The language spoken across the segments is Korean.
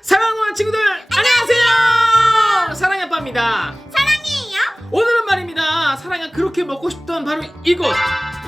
사랑하는 친구들 안녕하세요! 사랑의 아빠입니다. 사랑해요. 오늘은 말입니다. 사랑아 그렇게 먹고 싶던 바로 이것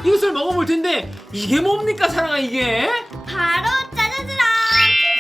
이것을 먹어볼 텐데 이게 뭡니까 사랑아 이게? 바로 짜자자란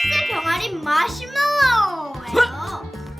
핍스 병아리 마시멜로예요.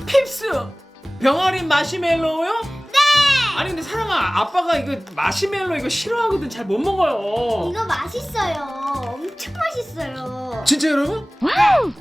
핍스 병아리 마시멜로요? 네. 아니 근데 사랑아 아빠가 이거 마시멜로 이거 싫어하거든 잘 못 먹어요 이거 맛있어요. 엄청 맛있어요. 진짜 여러분?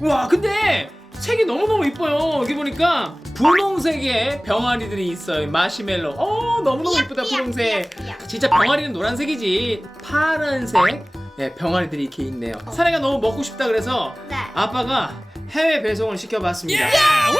와 근데 색이 너무너무 이뻐요 여기 보니까 분홍색의 병아리들이 있어요 마시멜로 어 너무너무 이쁘다 분홍색 삐약. 진짜 병아리는 노란색이지 파란색 네, 병아리들이 이렇게 있네요 사랑이가 너무 먹고 싶다 그래서 네. 아빠가 해외 배송을 시켜봤습니다 자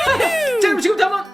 그럼 지금부터 한번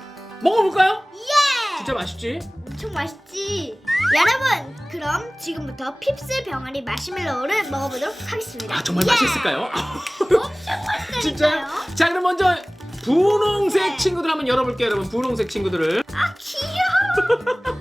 먹어볼까요? 예. 진짜 맛있지? 엄청 맛있지. 여러분, 그럼 지금부터 핍스 병아리 마시멜로우를 먹어보도록 하겠습니다. 아 정말 예. 맛있을까요? 엄청 맛있다니까요. 진짜요? 자 그럼 먼저 분홍색 네. 친구들 한번 열어볼게요 여러분 분홍색 친구들을 아 귀여워.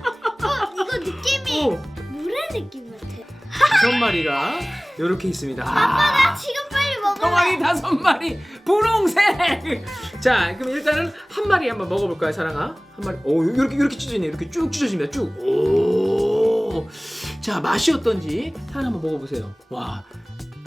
어, 이거 느낌이 오 물의 느낌 같아. 다섯 마리가 이렇게 있습니다. 아빠 나 지금 빨리 병아리 먹을래. 다섯 마리 분홍색. 자, 그럼 일단은 한 마리 한번 먹어볼까요, 사랑아? 한 마리. 오, 이렇게 이렇게 찢어지네. 이렇게 쭉 찢어집니다. 쭉. 오. 자, 맛이 어떤지 사랑 한번 먹어보세요. 와,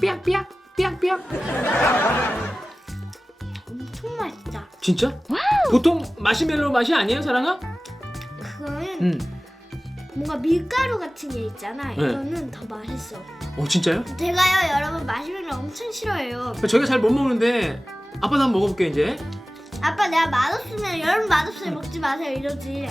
삐약삐약, 삐약삐약. 엄청 맛있다. 진짜? 보통 마시멜로 맛이 아니에요, 사랑아? 그거는 음. 뭔가 밀가루 같은 게 있잖아. 네. 이거는 더 맛있어. 어, 진짜요? 제가요 여러분 마시멜로 엄청 싫어해요. 저희가 잘 못 먹는데 아빠도 한번 먹어볼게요, 이제. 아빠 내가 맛없으면 여러분 맛없으면 먹지 마세요 이러지.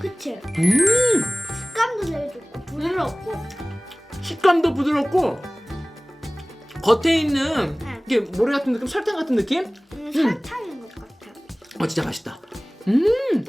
그치? 음. 식감도 되게 좋고 부드럽고. 식감도 부드럽고 겉에 있는 네. 이게 모래 같은 느낌, 설탕 같은 느낌? 음, 설탕인 것 같아. 어 진짜 맛있다. 음.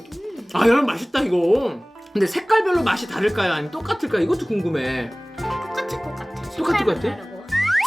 아 여러분 맛있다 이거. 근데 색깔별로 맛이 다를까요? 아니면 똑같을까요? 이것도 궁금해. 똑같을 것 같아. 똑같을 것 색깔만 같아? 다르고.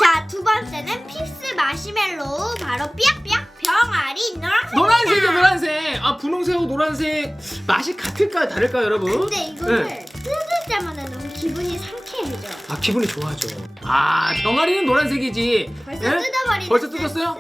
자, 두 번째는 핍스 마시멜로우 바로 삐약삐약 병아리 노란색. 노란색이요 노란색. 아 분홍색하고 노란색 맛이 같을까요? 다를까요 여러분? 근데 이거를 네. 뜯을 때마다 너무 기분이 상쾌해져. 아 기분이 좋아져. 아 병아리는 노란색이지. 벌써 예? 뜯어버리는 벌써 뜯었어요?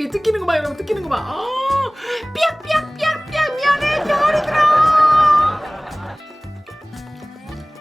이 뜯기는 거봐 여러분 뜯기는 거 봐. 아 삐약삐약삐약삐약 미안해 병아리들아.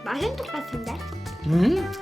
맛은 똑같은데? 음?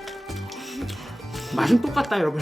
맛은 똑같다 여러분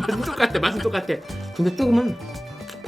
맛은 똑같아 맛은 똑같아 근데 뜨거면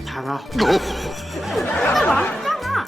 달아 맛있잖아.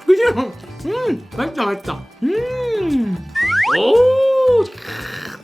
그죠? 음 맛있다 맛있다 음오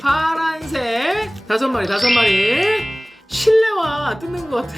파란색 다섯 마리 다섯 마리 실내화 뜯는 것 같아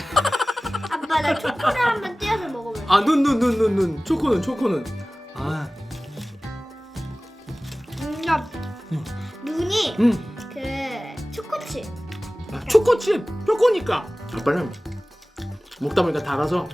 아빠 나 초코를 한번 띄어서 먹어볼래. 아 눈 눈 눈 눈 눈 초코는 초코는 아 음, 나 음. 눈이 음. 그 초코칩. 초코니까 아빠는 먹다 보니까 달아서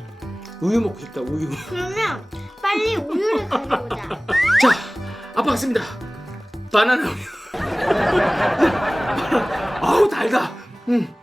우유 먹고 싶다 우유 그러면 빨리 우유를 가져오자. 자, 아빠 갔습니다. 바나나 우유. 아우 달다. 음.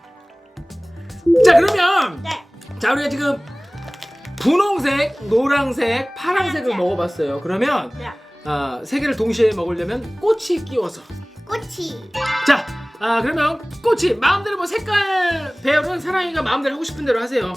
자 그러면 네. 자 우리가 지금 분홍색, 노란색, 파란색을 파란색. 먹어봤어요. 그러면 네. 아, 세 개를 동시에 먹으려면 꼬치 끼워서. 꼬치. 자, 아 그러면 꼬치 마음대로 뭐 색깔 배열은 사랑이가 마음대로 하고 싶은 대로 하세요.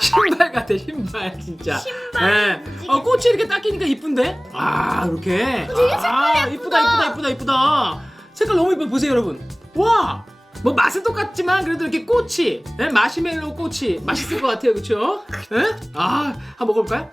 신발 같아 신발 진짜. 신발. 예. 어 꽃이 이렇게 딱 끼니까 이쁜데? 아 이렇게. 되게 색깔이 아. 이쁘다 이쁘다 이쁘다 이쁘다. 색깔 너무 이뻐 보세요 여러분. 와. 뭐 맛은 똑같지만 그래도 이렇게 꼬치, 예? 마시멜로 꼬치 맛있을 것 같아요, 그렇죠? 예? 아, 한번 먹어볼까요?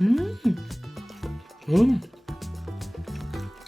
음, 음,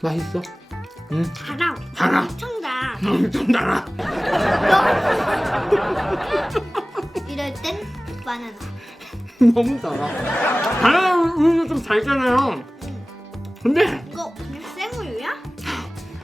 맛있어. 음, 달아. 달아. 엄청 달아. 엄청 달아. 이럴 땐 바나나. 너무 달아. 바나나 우유는 좀 달잖아요. 근데 이거 그냥 생우유야?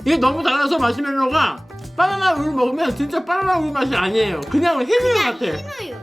이게 너무 달아서 마시멜로가 바나나 우유 먹으면 진짜 바나나 우유 맛이 아니에요. 그냥 흰우유 그냥 같아. 흰우유.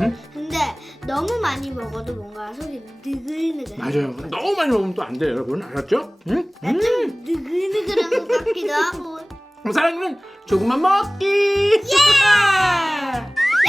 응? 근데 너무 많이 먹어도 뭔가 속이 느글느글. 맞아요. 너무 많이 먹으면 또 안 돼요, 여러분. 알았죠? 응? 음. 좀 느글느글한 것 같기도 하고. 그럼 사랑이는 조금만 먹기. 예!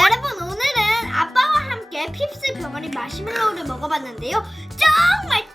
여러분 오늘은 아빠와 함께 핍스 병아리 마시멜로우를 먹어봤는데요. 정말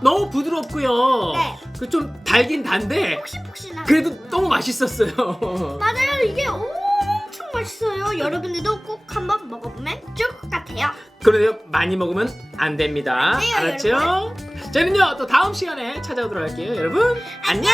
너무 부드럽고요. 네. 그 좀 달긴 단데 폭신폭신한. 그래도 너무 맛있었어요. 맞아요. 이게 엄청 맛있어요. 여러분들도 꼭 한번 먹어보면 좋을 것 같아요. 그런데요 많이 먹으면 안 됩니다. 네, 알았죠? 저희는요 또 다음 시간에 찾아오도록 할게요. 여러분 안녕.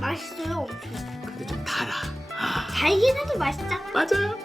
맛있어요. 엄청. 근데 좀 달아. 달긴 해도 맛있잖아. 맞아요.